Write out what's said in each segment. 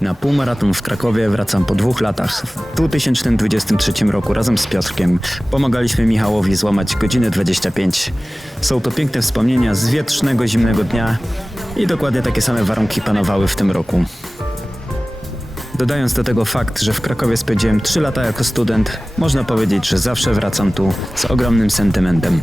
Na półmaraton w Krakowie wracam po dwóch latach. W 2023 roku razem z Piotrkiem pomagaliśmy Michałowi złamać godzinę 25. Są to piękne wspomnienia z wietrznego, zimnego dnia i dokładnie takie same warunki panowały w tym roku. Dodając do tego fakt, że w Krakowie spędziłem 3 lata jako student, można powiedzieć, że zawsze wracam tu z ogromnym sentymentem.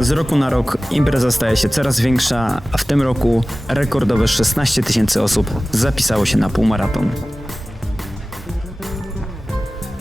Z roku na rok impreza staje się coraz większa, a w tym roku rekordowe 16 tysięcy osób zapisało się na półmaraton.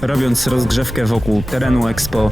Robiąc rozgrzewkę wokół terenu Expo,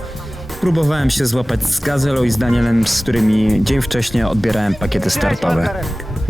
próbowałem się złapać z Gazelą i z Danielem, z którymi dzień wcześniej odbierałem pakiety startowe.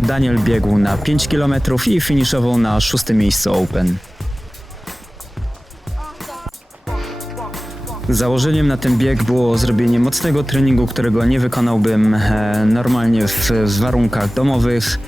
Daniel biegł na 5 km i finiszował na szóstym miejscu Open. Założeniem na ten bieg było zrobienie mocnego treningu, którego nie wykonałbym e, normalnie w, w warunkach domowych.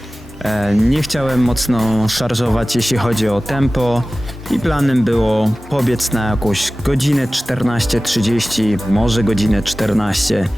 E, nie chciałem mocno szarżować, jeśli chodzi o tempo i planem było pobiec na jakąś godzinę 14.30, może godzinę 14,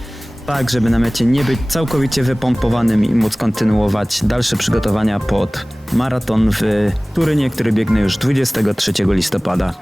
tak żeby na mecie nie być całkowicie wypompowanym i móc kontynuować dalsze przygotowania pod maraton w Turynie, który biegnę już 23 listopada.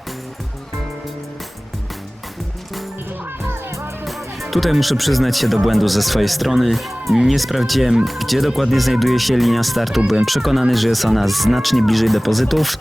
Tutaj muszę przyznać się do błędu ze swojej strony. Nie sprawdziłem, gdzie dokładnie znajduje się linia startu. Byłem przekonany, że jest ona znacznie bliżej depozytów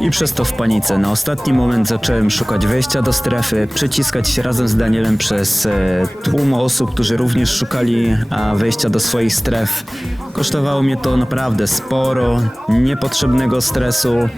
i przez to w panice. Na ostatni moment zacząłem szukać wejścia do strefy, przeciskać się razem z Danielem przez e, tłum osób, którzy również szukali wejścia do swoich stref. Kosztowało mnie to naprawdę sporo, niepotrzebnego stresu.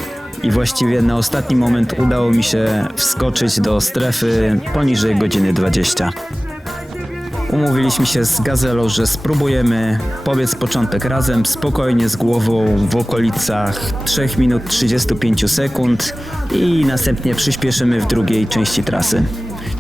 I właściwie na ostatni moment udało mi się wskoczyć do strefy poniżej godziny 20. Umówiliśmy się z Gazelą, że spróbujemy powiedz początek razem, spokojnie z głową w okolicach 3 minut 35 sekund i następnie przyspieszymy w drugiej części trasy.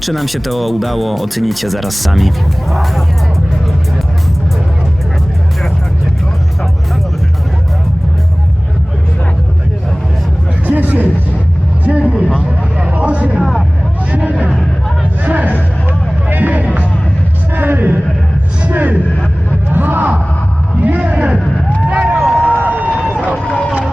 Czy nam się to udało, ocenicie zaraz sami.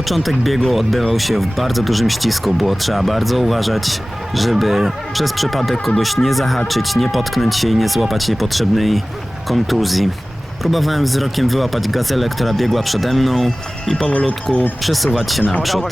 Początek biegu odbywał się w bardzo dużym ścisku. Było trzeba bardzo uważać, żeby przez przypadek kogoś nie zahaczyć, nie potknąć się i nie złapać niepotrzebnej kontuzji. Próbowałem wzrokiem wyłapać gazelę, która biegła przede mną i powolutku przesuwać się naprzód.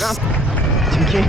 Dzięki.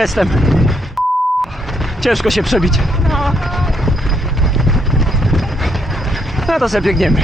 Jestem. Ciężko się przebić. No to sobie biegniemy.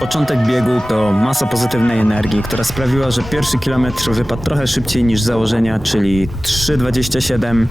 Początek biegu to masa pozytywnej energii, która sprawiła, że pierwszy kilometr wypadł trochę szybciej niż założenia, czyli 3,27.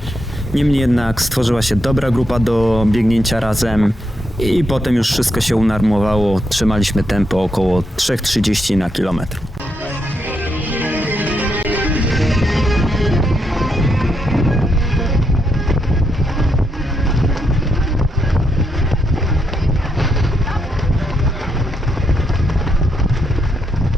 Niemniej jednak stworzyła się dobra grupa do biegnięcia razem i potem już wszystko się unarmowało. Trzymaliśmy tempo około 3,30 na kilometr.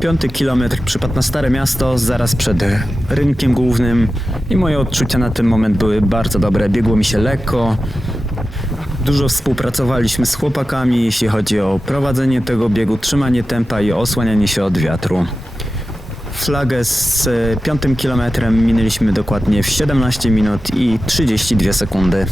Piąty kilometr przypadł na Stare Miasto, zaraz przed rynkiem głównym i moje odczucia na ten moment były bardzo dobre. Biegło mi się lekko. Dużo współpracowaliśmy z chłopakami, jeśli chodzi o prowadzenie tego biegu, trzymanie tempa i osłanianie się od wiatru. Flagę z e, piątym kilometrem minęliśmy dokładnie w 17 minut i 32 sekundy.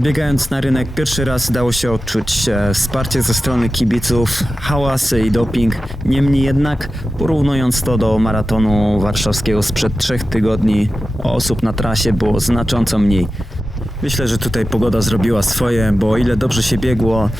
Wbiegając na rynek, pierwszy raz dało się odczuć e, wsparcie ze strony kibiców, hałasy i doping. Niemniej jednak, porównując to do maratonu warszawskiego sprzed trzech tygodni, osób na trasie było znacząco mniej. Myślę, że tutaj pogoda zrobiła swoje, bo o ile dobrze się biegło,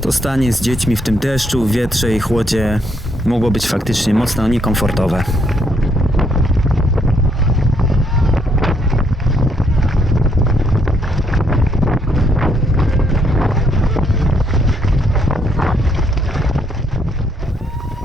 to stanie z dziećmi w tym deszczu, wietrze i chłodzie mogło być faktycznie mocno niekomfortowe.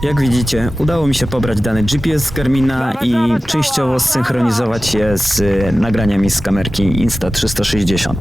Jak widzicie, udało mi się pobrać dane GPS z Garmina i częściowo zsynchronizować je z y, nagraniami z kamerki Insta360.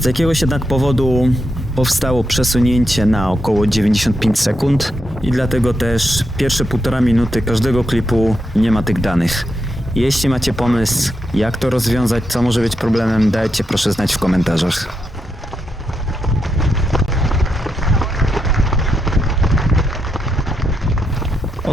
Z jakiegoś jednak powodu powstało przesunięcie na około 95 sekund i dlatego też pierwsze półtora minuty każdego klipu nie ma tych danych. Jeśli macie pomysł, jak to rozwiązać, co może być problemem, dajcie proszę znać w komentarzach.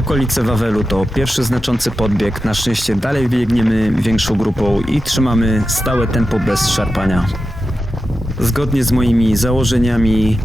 Okolice Wawelu to pierwszy znaczący podbieg. Na szczęście dalej biegniemy większą grupą i trzymamy stałe tempo bez szarpania. Zgodnie z moimi założeniami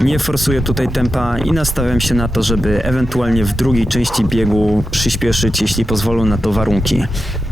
nie forsuję tutaj tempa i nastawiam się na to, żeby ewentualnie w drugiej części biegu przyspieszyć, jeśli pozwolą na to warunki.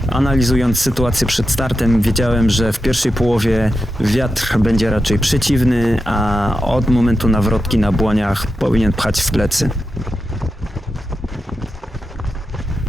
Analizując sytuację przed startem, wiedziałem, że w pierwszej połowie wiatr będzie raczej przeciwny, a od momentu nawrotki na błoniach powinien pchać w plecy.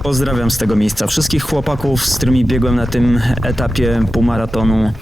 Pozdrawiam z tego miejsca wszystkich chłopaków, z którymi biegłem na tym etapie półmaratonu.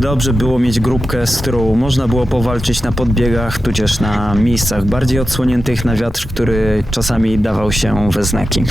Dobrze było mieć grupkę, z którą można było powalczyć na podbiegach, tudzież na miejscach bardziej odsłoniętych na wiatr, który czasami dawał się we znaki.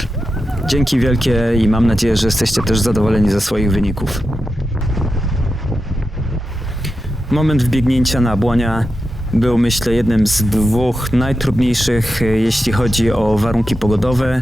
Dzięki wielkie i mam nadzieję, że jesteście też zadowoleni ze swoich wyników. Moment wbiegnięcia na błonia był myślę jednym z dwóch najtrudniejszych, jeśli chodzi o warunki pogodowe.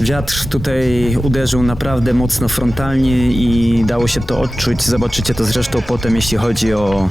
Wiatr tutaj uderzył naprawdę mocno frontalnie i dało się to odczuć. Zobaczycie to zresztą potem, jeśli chodzi o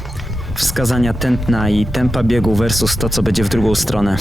wskazania tętna i tempa biegu versus to, co będzie w drugą stronę.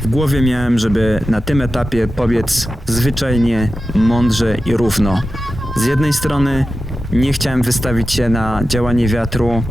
W głowie miałem, żeby na tym etapie pobiec zwyczajnie, mądrze i równo. Z jednej strony nie chciałem wystawić się na działanie wiatru,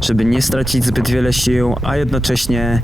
żeby nie stracić zbyt wiele sił, a jednocześnie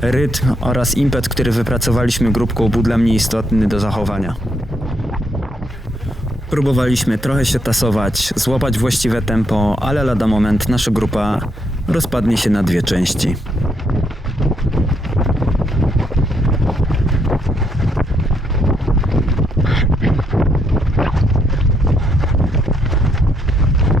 rytm oraz impet, który wypracowaliśmy grupką, był dla mnie istotny do zachowania. Próbowaliśmy trochę się tasować, złapać właściwe tempo, ale lada moment nasza grupa rozpadnie się na dwie części.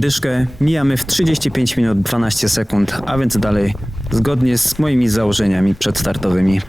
Dyszkę mijamy w 35 minut 12 sekund, a więc dalej, zgodnie z moimi założeniami przedstartowymi.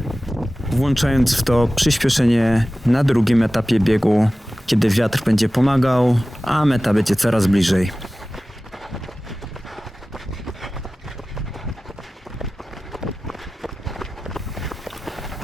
Włączając w to przyspieszenie na drugim etapie biegu, kiedy wiatr będzie pomagał, a meta będzie coraz bliżej.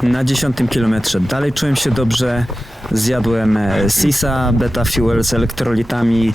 Na 10 kilometrze dalej czułem się dobrze. Zjadłem e, Sisa, Beta Fuel z elektrolitami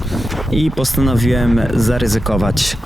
i postanowiłem zaryzykować.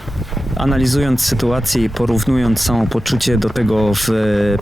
Analizując sytuację i porównując samopoczucie do tego w,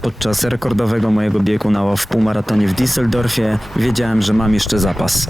podczas rekordowego mojego biegu na w półmaratonie w Düsseldorfie, wiedziałem, że mam jeszcze zapas.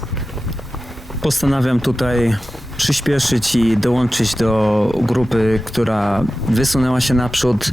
Postanawiam tutaj przyspieszyć i dołączyć do grupy, która wysunęła się naprzód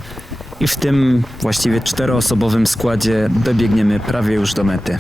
i w tym właściwie czteroosobowym składzie dobiegniemy prawie już do mety.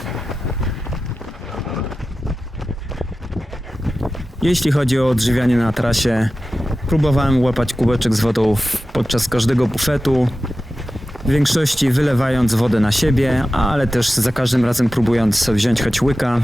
Jeśli chodzi o odżywianie na trasie, próbowałem łapać kubeczek z wodą podczas każdego bufetu. W większości wylewając wodę na siebie, ale też za każdym razem próbując wziąć choć łyka.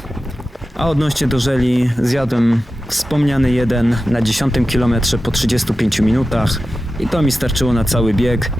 A odnośnie do żeli, zjadłem wspomniany jeden na 10 kilometrze po 35 minutach i to mi starczyło na cały bieg.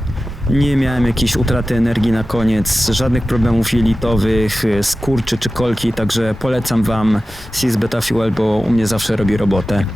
Nie miałem jakiejś utraty energii na koniec, żadnych problemów jelitowych, y, skurczy czy kolki, także polecam Wam Cis Beta Fuel, bo u mnie zawsze robi robotę.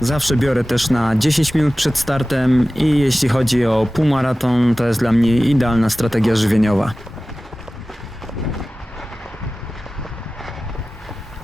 Zawsze biorę też na 10 minut przed startem i jeśli chodzi o półmaraton, to jest dla mnie idealna strategia żywieniowa.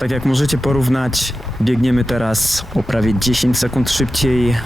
Tak jak możecie porównać, biegniemy teraz o prawie 10 sekund szybciej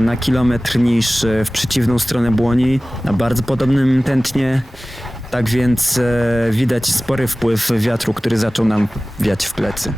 na kilometr niż e, w przeciwną stronę błoni, na bardzo podobnym tętnie. Tak więc e, widać spory wpływ wiatru, który zaczął nam wiać w plecy.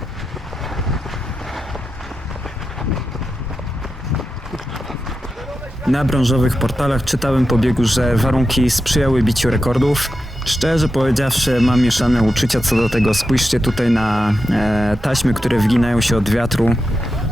Na branżowych portalach czytałem po biegu, że warunki sprzyjały biciu rekordów. Szczerze powiedziawszy, mam mieszane uczucia co do tego. Spójrzcie tutaj na e, taśmy, które wginają się od wiatru.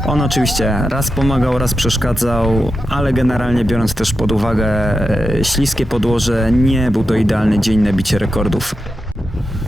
On oczywiście raz pomagał, raz przeszkadzał, ale generalnie biorąc też pod uwagę e, śliskie podłoże, nie był to idealny dzień na bicie rekordów.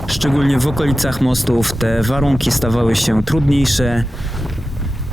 Szczególnie w okolicach mostów te warunki stawały się trudniejsze.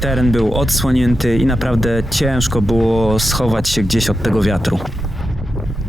Teren był odsłonięty i naprawdę ciężko było schować się gdzieś od tego wiatru.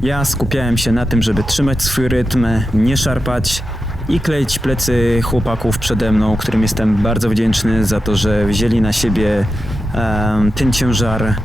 Ja skupiałem się na tym, żeby trzymać swój rytm, nie szarpać i kleić plecy chłopaków przede mną, którym jestem bardzo wdzięczny za to, że wzięli na siebie em, ten ciężar e,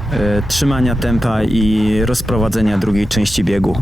trzymania tempa i rozprowadzenia drugiej części biegu.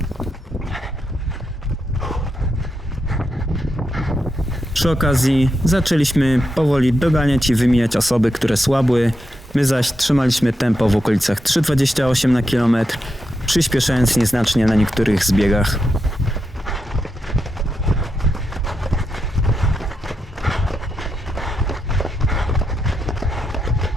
Przy okazji zaczęliśmy powoli doganiać i wymijać osoby, które słabły. My zaś trzymaliśmy tempo w okolicach 3,28 na kilometr, przyspieszając nieznacznie na niektórych zbiegach.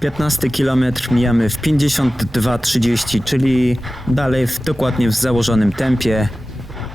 Piętnasty kilometr mijamy w 52.30, czyli dalej w, dokładnie w założonym tempie.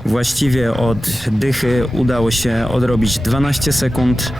Właściwie od dychy udało się odrobić 12 sekund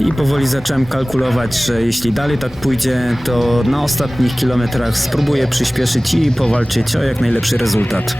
i powoli zacząłem kalkulować, że jeśli dalej tak pójdzie, to na ostatnich kilometrach spróbuję przyspieszyć i powalczyć o jak najlepszy rezultat.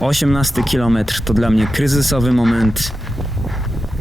18 kilometr to dla mnie kryzysowy moment.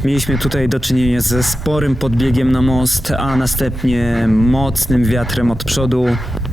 Mieliśmy tutaj do czynienia ze sporym podbiegiem na most, a następnie mocnym wiatrem od przodu.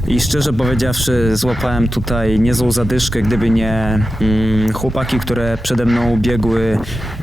I szczerze powiedziawszy, złapałem tutaj niezłą zadyszkę, gdyby nie mm, chłopaki, które przede mną biegły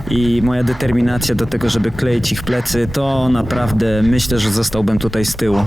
i moja determinacja do tego, żeby kleić ich plecy, to naprawdę myślę, że zostałbym tutaj z tyłu.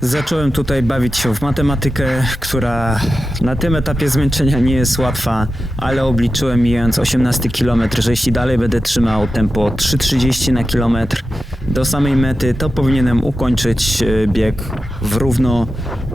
Zacząłem tutaj bawić się w matematykę, która na tym etapie zmęczenia nie jest łatwa, ale obliczyłem mijając 18 km, że jeśli dalej będę trzymał tempo 3,30 na kilometr do samej mety, to powinienem ukończyć e, bieg w równo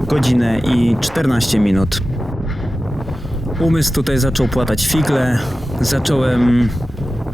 godzinę i 14 minut. Umysł tutaj zaczął płatać figle. Zacząłem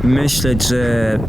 myśleć, że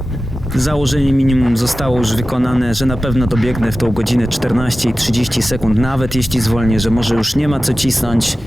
założenie minimum zostało już wykonane, że na pewno dobiegnę w tą godzinę 14 i 30 sekund, nawet jeśli zwolnię, że może już nie ma co cisnąć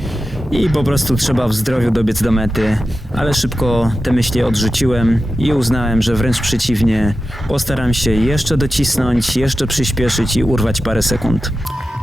i po prostu trzeba w zdrowiu dobiec do mety. Ale szybko te myśli odrzuciłem i uznałem, że wręcz przeciwnie, postaram się jeszcze docisnąć, jeszcze przyspieszyć i urwać parę sekund.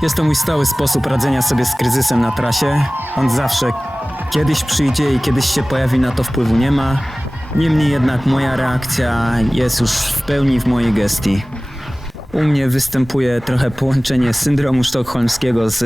Jest to mój stały sposób radzenia sobie z kryzysem na trasie. On zawsze kiedyś przyjdzie i kiedyś się pojawi, na to wpływu nie ma. Niemniej jednak moja reakcja jest już w pełni w mojej gestii. U mnie występuje trochę połączenie syndromu sztokholmskiego z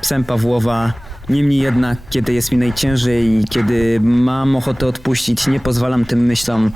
psem Pawłowa. Niemniej jednak, kiedy jest mi najciężej i kiedy mam ochotę odpuścić, nie pozwalam tym myślom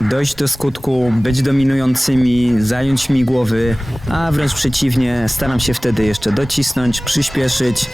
dojść do skutku, być dominującymi, zająć mi głowy, a wręcz przeciwnie, staram się wtedy jeszcze docisnąć, przyspieszyć,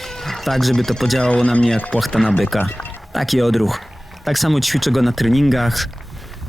tak żeby to podziałało na mnie jak płachta na byka. Taki odruch. Tak samo ćwiczę go na treningach.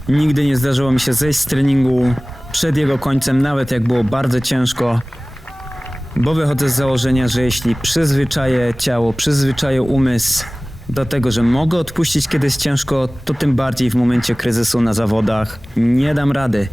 Nigdy nie zdarzyło mi się zejść z treningu przed jego końcem, nawet jak było bardzo ciężko, bo wychodzę z założenia, że jeśli przyzwyczaję ciało, przyzwyczaję umysł do tego, że mogę odpuścić kiedy jest ciężko, to tym bardziej w momencie kryzysu na zawodach nie dam rady.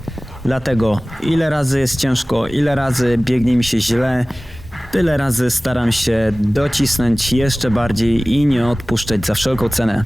Dlatego ile razy jest ciężko, ile razy biegnie mi się źle, tyle razy staram się docisnąć jeszcze bardziej i nie odpuszczać za wszelką cenę.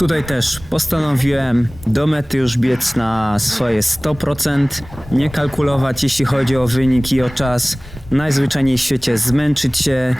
Tutaj też postanowiłem do mety już biec na swoje 100%, nie kalkulować jeśli chodzi o wynik i o czas. Najzwyczajniej w świecie zmęczyć się,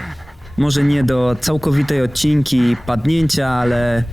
może nie do całkowitej odcinki, padnięcia, ale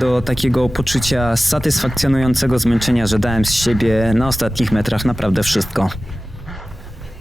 do takiego poczucia satysfakcjonującego zmęczenia, że dałem z siebie na ostatnich metrach naprawdę wszystko.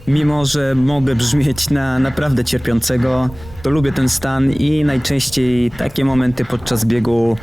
Mimo, że mogę brzmieć na naprawdę cierpiącego, to lubię ten stan i najczęściej takie momenty podczas biegu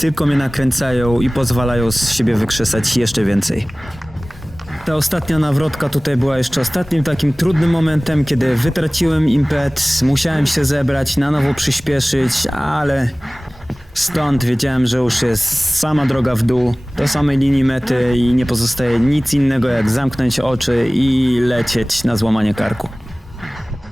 tylko mnie nakręcają i pozwalają z siebie wykrzesać jeszcze więcej. Ta ostatnia nawrotka tutaj była jeszcze ostatnim takim trudnym momentem, kiedy wytraciłem impet, musiałem się zebrać, na nowo przyspieszyć, ale stąd wiedziałem, że już jest sama droga w dół, do samej linii mety i nie pozostaje nic innego jak zamknąć oczy i lecieć na złamanie karku.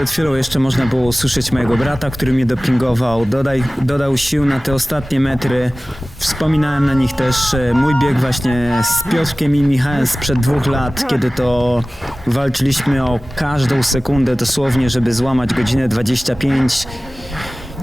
Przed chwilą jeszcze można było usłyszeć mojego brata, który mnie dopingował, dodaj, dodał sił na te ostatnie metry. Wspominałem na nich też mój bieg właśnie z Piotrkiem i Michałem sprzed dwóch lat, kiedy to walczyliśmy o każdą sekundę dosłownie, żeby złamać godzinę 25.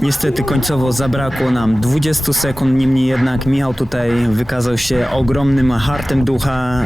Niestety końcowo zabrakło nam 20 sekund, niemniej jednak Michał tutaj wykazał się ogromnym hartem ducha,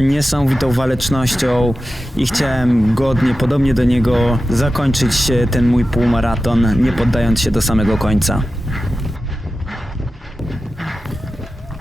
niesamowitą walecznością i chciałem godnie, podobnie do niego, zakończyć ten mój półmaraton, nie poddając się do samego końca.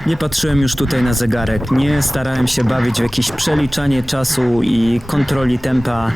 Nie patrzyłem już tutaj na zegarek, nie starałem się bawić w jakieś przeliczanie czasu i kontroli tempa.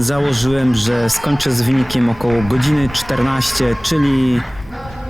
Założyłem, że skończę z wynikiem około godziny 14, czyli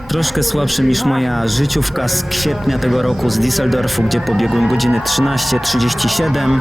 troszkę słabszym niż moja życiówka z kwietnia tego roku z Düsseldorfu, gdzie pobiegłem godziny 13.37.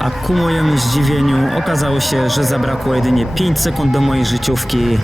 A ku mojemu zdziwieniu okazało się, że zabrakło jedynie 5 sekund do mojej życiówki.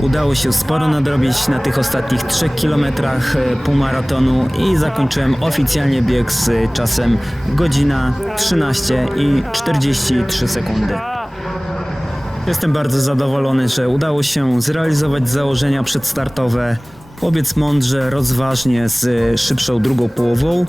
Udało się sporo nadrobić na tych ostatnich 3 kilometrach e, półmaratonu i zakończyłem oficjalnie bieg z czasem godzina 13 i 43 sekundy. Jestem bardzo zadowolony, że udało się zrealizować założenia przedstartowe. Pobiec mądrze, rozważnie z e, szybszą drugą połową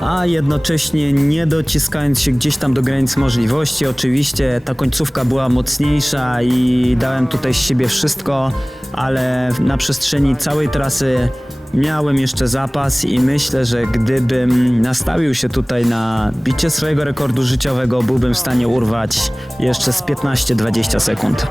a jednocześnie nie dociskając się gdzieś tam do granic możliwości. Oczywiście ta końcówka była mocniejsza i dałem tutaj z siebie wszystko, ale na przestrzeni całej trasy miałem jeszcze zapas i myślę, że gdybym nastawił się tutaj na bicie swojego rekordu życiowego, byłbym w stanie urwać jeszcze z 15-20 sekund.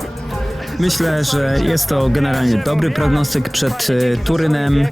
Myślę, że jest to generalnie dobry prognostyk przed y, Turynem,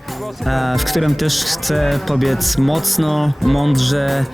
e, w którym też chcę pobiec mocno, mądrze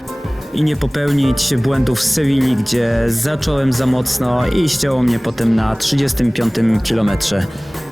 i nie popełnić błędów z Sewilli, gdzie zacząłem za mocno i ścięło mnie potem na 35 kilometrze.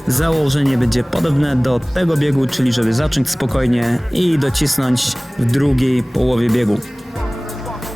Założenie będzie podobne do tego biegu, czyli żeby zacząć spokojnie i docisnąć w drugiej połowie biegu.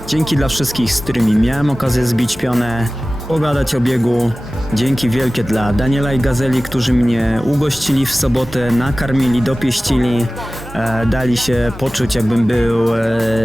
Dzięki dla wszystkich, z którymi miałem okazję zbić pionę, pogadać o biegu. Dzięki wielkie dla Daniela i Gazeli, którzy mnie ugościli w sobotę, nakarmili, dopieścili, e, dali się poczuć, jakbym był e,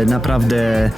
naprawdę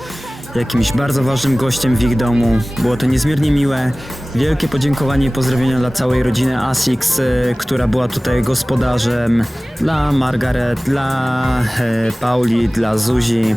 jakimś bardzo ważnym gościem w ich domu. Było to niezmiernie miłe. Wielkie podziękowanie i pozdrowienia dla całej rodziny Asix, e, która była tutaj gospodarzem, dla Margaret, dla e, Pauli, dla Zuzi.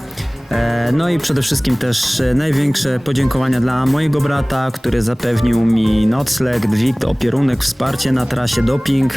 E, No i przede wszystkim też e, największe podziękowania dla mojego brata, który zapewnił mi nocleg, dwigt, opierunek, wsparcie na trasie doping.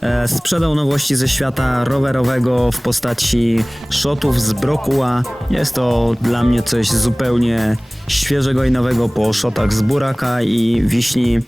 E, Sprzedał nowości ze świata rowerowego w postaci shotów z brokuła. Jest to dla mnie coś zupełnie świeżego i nowego po shotach z buraka i wiśni.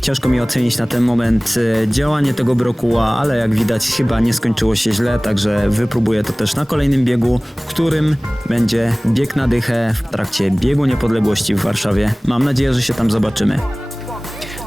Ciężko mi ocenić na ten moment e, działanie tego brokuła, ale jak widać chyba nie skończyło się źle, także wypróbuję to też na kolejnym biegu, którym będzie bieg na dychę w trakcie biegu niepodległości w Warszawie. Mam nadzieję, że się tam zobaczymy.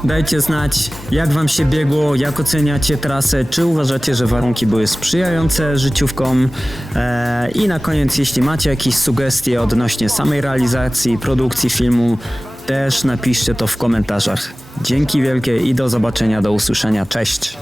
Dajcie znać, jak Wam się biegło, jak oceniacie trasę, czy uważacie, że warunki były sprzyjające życiówkom. Eee, I na koniec, jeśli macie jakieś sugestie odnośnie samej realizacji, produkcji filmu, też napiszcie to w komentarzach. Dzięki wielkie i do zobaczenia, do usłyszenia. Cześć!